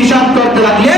হিসাব করতে লাগলে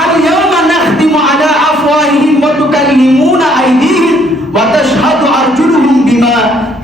আর ইয়াউমা নাখদিমু আলা আফওয়াহিহিম ওয়া তুকাল্লিমুনা আইদিহিম ওয়া তাশহাদু আরজুলুহুম বিমা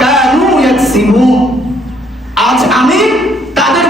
কানু আজ আমি তাদের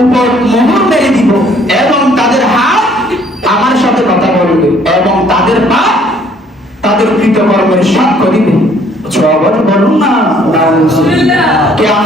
উপর মোহর মেরে দিব এবং তাদের হাত আমার সাথে কথা বলবে এবং তাদের পা তাদের কৃতকর্মের সাক্ষ্য দিবে। বলুন না। কেমন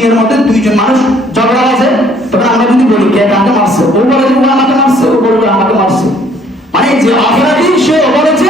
দুনিয়ার মধ্যে দুইজন মানুষ ঝগড়া আছে তখন আমরা যদি বলি, কে কাকে মারছে? ও বলে যে আমাকে মারছে। ও বলবে আমাকে মারছে। মানে যে অপরাধী, সে বলেছে,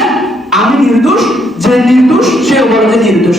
আমি নির্দোষ। যে নির্দোষ, সে বলেছে নির্দোষ।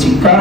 চিৎকার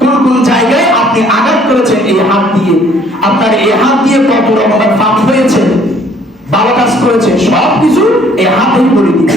কোন কোন জায়গায় আপনি আঘাত করেছেন এই হাত দিয়ে? আপনার এই হাত দিয়ে কত রকমের পাপ হয়েছে? ভালো কাজ করেছে সব কিছু এই হাতেই করে দিবে।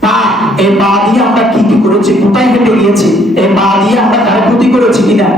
পা, এই পা দিয়ে আমরা করেছি, কোথায় হেঁটে গিয়েছি এই পা দিয়ে আমরা কার ক্ষতি করেছি কিনা?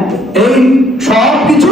এই সব কিছু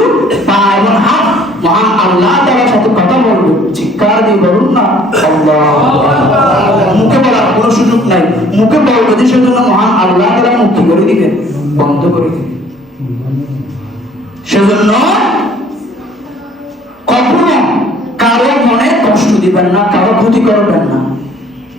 পা এবং হাত, মহান আল্লাহ তাআলার সাথে কথা বলব, চিৎকার দিয়ে বলুন না মুখে বলার কোনো সুযোগ নাই, মুখে বলব যে সেজন্য মহান আল্লাহ মুখ কি করে দিবেন, বন্ধ করে দিবেন। সেজন্য কখনো কারও মনে কষ্ট দিবেন না, কারও ক্ষতি করবেন না।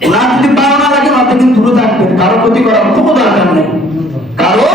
ওনার যদি লাগে দূরে থাকবেন কারও ক্ষতি করার কোনো দরকার নেই। কারও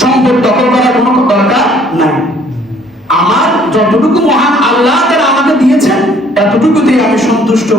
সম্পদ দখল করার কোনো দরকার নাই। আমার যতটুকু মহান আল্লাহ তারা আমাকে দিয়েছেন, এতটুকুতেই আমি সন্তুষ্ট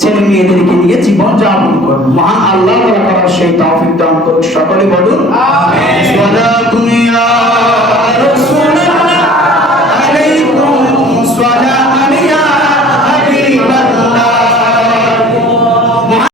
ছেলে মেয়েদেরকে নিয়ে জীবন যাপন করব। মহান আল্লাহ করার সেই দান করুক। সকলে বলুন